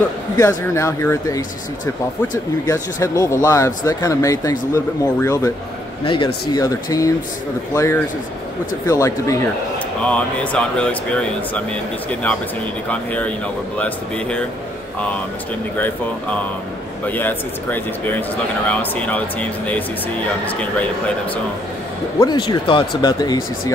So you guys are now here at the ACC tip-off. What's it? You guys just had Louisville live, so that kind of made things a little bit more real. But now you got to see other teams, other players. What's it feel like to be here? Uh, I mean, it's an unreal experience. I mean, just getting the opportunity to come here. You know, we're blessed to be here. Um, extremely grateful. Um, but yeah, it's, it's a crazy experience. Just looking around, seeing all the teams in the ACC. I'm just getting ready to play them soon. What is your thoughts about the ACC?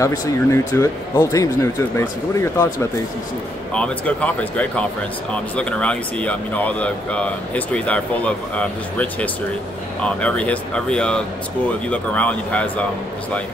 Obviously, you're new to it. The whole team's new to it, basically. What are your thoughts about the ACC? Um, it's a good conference, great conference. Um, just looking around, you see, um, you know, all the uh, histories that are full of um, just rich history. Um, every his, every uh, school, if you look around, it has um, just like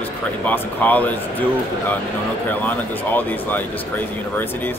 just crazy. Boston College, Duke, uh, you know, North Carolina, just all these like just crazy universities.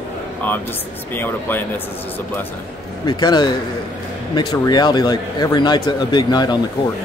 just, just being able to play in this is just a blessing. It kind of makes a reality like every night's a big night on the court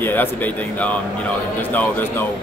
yeah, that's a big thing. Um, you know, there's no there's no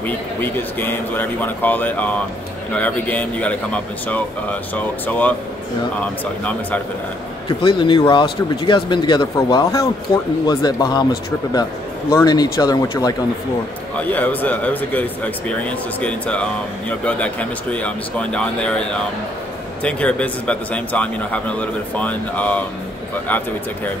weak weakest games, whatever you want to call it. Um, you know, every game you got to come up and show uh, show show up. Yeah. Um, so you know, I'm excited for that. Completely new roster, but you guys have been together for a while. How important was that Bahamas trip about learning each other and what you're like on the floor? Uh, yeah, it was a it was a good experience. Just getting to um, you know build that chemistry. Um, just going down there and um, taking care of business, but at the same time, you know, having a little bit of fun. Um, but after we took care of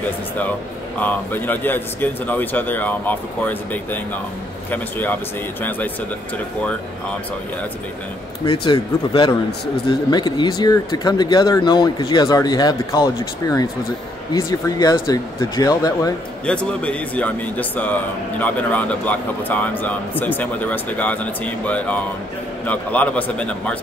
business, though. Um, but you know, yeah, just getting to know each other um, off the court is a big thing. Um, chemistry, obviously, it translates to the to the court. Um, so yeah, that's a big thing. I mean, it's a group of veterans. Does it make it easier to come together, knowing because you guys already have the college experience? Was it easier for you guys to, to gel that way? Yeah, it's a little bit easier. I mean, just uh, you know, I've been around the block a couple times. Um, same same with the rest of the guys on the team, but um, you know, a lot of us have been to March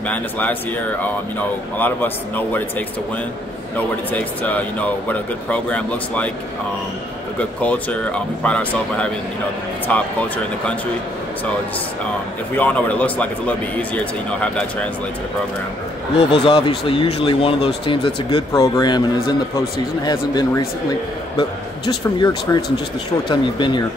Madness last year. Um, you know, a lot of us know what it takes to win know what it takes to, you know, what a good program looks like, um, a good culture. Um, we pride ourselves on having, you know, the top culture in the country. So just, um, if we all know what it looks like, it's a little bit easier to, you know, have that translate to the program. Louisville's obviously usually one of those teams that's a good program and is in the postseason. Hasn't been recently, but just from your experience and just the short time you've been here,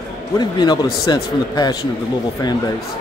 what have you been able to sense from the passion of the Louisville fan base?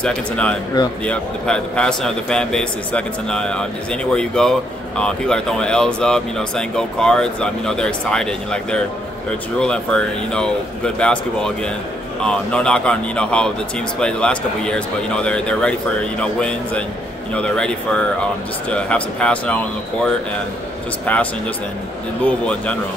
Second to none. Yeah. Yep. The, the passion of the fan base is second to none. Um, just anywhere you go, um, people are throwing L's up. You know, saying "Go Cards." Um, you know, they're excited. You know, like they're they're drooling for you know good basketball again. Um, no knock on you know how the teams played the last couple years, but you know they're they're ready for you know wins and you know they're ready for um, just to have some passion on the court and just passion just in, in Louisville in general.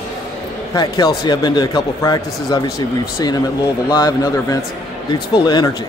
Pat Kelsey, I've been to a couple practices. Obviously, we've seen him at Louisville Live and other events. Dude's full of energy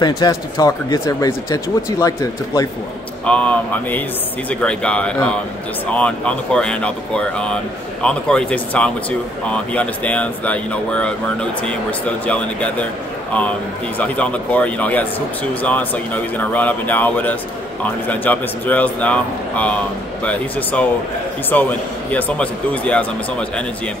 fantastic talker, gets everybody's attention. What's he like to, to play for? Um, I mean, he's he's a great guy. Yeah. Um, just on on the court and off the court. Um, on the court, he takes the time with you. Um, he understands that you know we're a, we're a new team. We're still gelling together. Um, he's he's on the court. You know, he has hoop shoes on, so you know he's gonna run up and down with us. Um, he's gonna jump in some drills now. Um, but he's just so he's so he has so much enthusiasm and so much energy and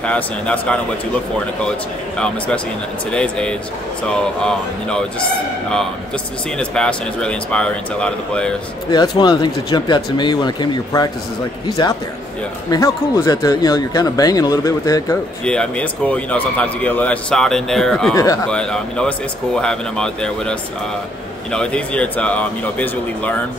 passion, and that's kind of what you look for in a coach, um, especially in, in, today's age. So um, you know, just um, just seeing his passion is really inspiring to a lot of the players. Yeah, that's one of the things that jumped out to me when I came to your practice. Is like he's out there. Yeah. I mean, how cool is that? To you know, you're kind of banging a little bit with the head coach. Yeah, I mean, it's cool. You know, sometimes you get a little extra shot in there, um, yeah. but you know, it's, it's cool having him out there with us. Uh, you know, it's easier to um, you know visually learn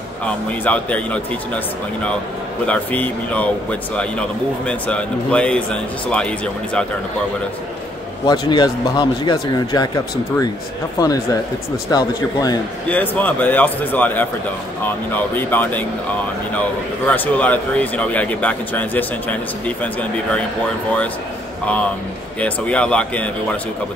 um, when he's out there. You know, teaching us. You know, with our feet. You know, with uh, you know the movements uh, and the mm-hmm. plays, and it's just a lot easier when he's out there in the court with us. Watching you guys in the Bahamas, you guys are going to jack up some threes. How fun is that? It's the style that you're playing. Yeah, it's fun, but it also takes a lot of effort, though. Um, you know, rebounding. Um, you know, if we're going to shoot a lot of threes, you know, we got to get back in transition. Transition defense is going to be very important for us. Um, yeah, so we got to lock in if we want to shoot a couple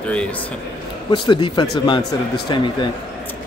threes. What's the defensive mindset of this team? You think?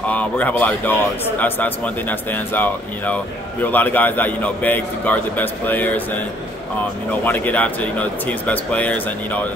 Um, we're gonna have a lot of dogs. That's that's one thing that stands out. You know, we have a lot of guys that you know beg to guard the best players and um, you know want to get after you know the team's best players and you know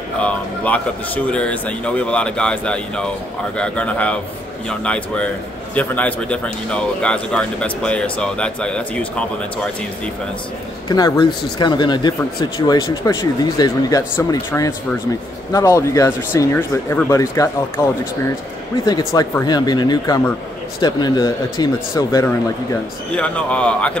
um, lock up the shooters. And you know we have a lot of guys that you know are, are gonna have you know nights where different nights where different you know guys are guarding the best players. So that's like, that's a huge compliment to our team's defense. Khani Rooths is kind of in a different situation, especially these days when you got so many transfers. I mean, not all of you guys are seniors, but everybody's got college experience. What do you think it's like for him being a newcomer, stepping into a team that's so veteran like you guys? Yeah, no, uh, I can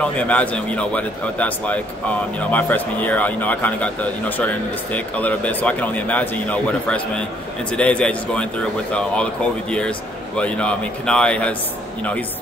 only imagine, you know, what, it, what that's like. Um, you know, my freshman year, uh, you know, I kind of got the, you know, short end of the stick a little bit, so I can only imagine, you know, what a freshman in today's age is going through with uh, all the COVID years. But you know, I mean, Khani has, you know, he's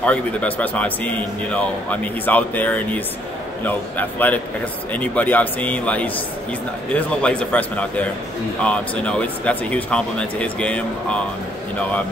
arguably the best freshman I've seen. You know, I mean, he's out there and he's you know, athletic. I guess anybody I've seen, like he's he's not. It doesn't look like he's a freshman out there. Mm. Um, so you know, it's that's a huge compliment to his game. Um, you know, I'm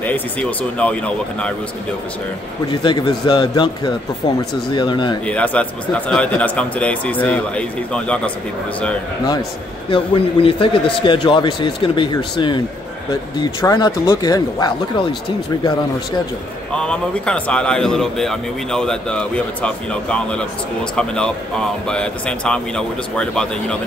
the ACC will soon know, you know, what Khani Rooths can do for sure. What did you think of his uh, dunk uh, performances the other night? Yeah, that's that's, that's another thing that's come to the ACC. Yeah. Like he's, he's going to dunk on some people for sure. Nice. You know, when when you think of the schedule, obviously it's going to be here soon. But do you try not to look ahead and go, "Wow, look at all these teams we've got on our schedule"? Um, I mean, we kind of side-eyed a little bit. I mean, we know that the, we have a tough, you know, gauntlet of schools coming up. Um, but at the same time, you know, we're just worried about the, you know, the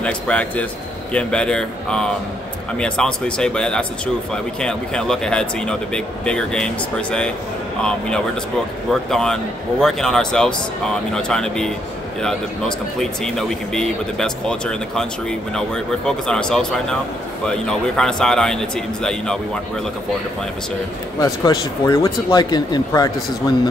next practice, getting better. Um, I mean, it sounds cliche, but that's the truth. Like we can't we can't look ahead to you know the big bigger games per se. Um, you know, we're just work, worked on we're working on ourselves. Um, you know, trying to be you know, the most complete team that we can be with the best culture in the country. You know, we're, we're focused on ourselves right now, but you know, we're kind of side eyeing the teams that you know we want. We're looking forward to playing for sure. Last question for you: What's it like in, in practices when the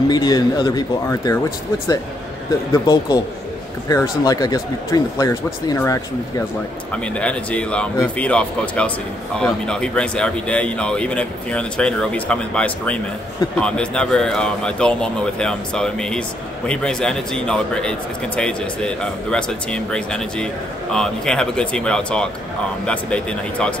media and other people aren't there? What's what's the, the, the vocal comparison like? I guess between the players, what's the interaction with you guys like? I mean, the energy. Um, yeah. We feed off Coach Kelsey. Um, yeah. You know, he brings it every day. You know, even if you're in the training room, he's coming by screaming. um, there's never um, a dull moment with him. So I mean, he's when he brings the energy, you know, it's, it's contagious. It, uh, the rest of the team brings energy. Um, you can't have a good team without talk. Um, that's the big thing that he talks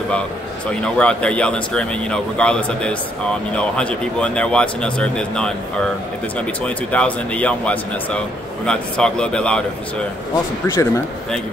about. So, you know, we're out there yelling, screaming, you know, regardless of there's, um, you know, 100 people in there watching us or if there's none, or if there's going to be 22,000 in the Yum watching us. So we're going to have to talk a little bit louder for sure. Awesome. Appreciate it, man. Thank you.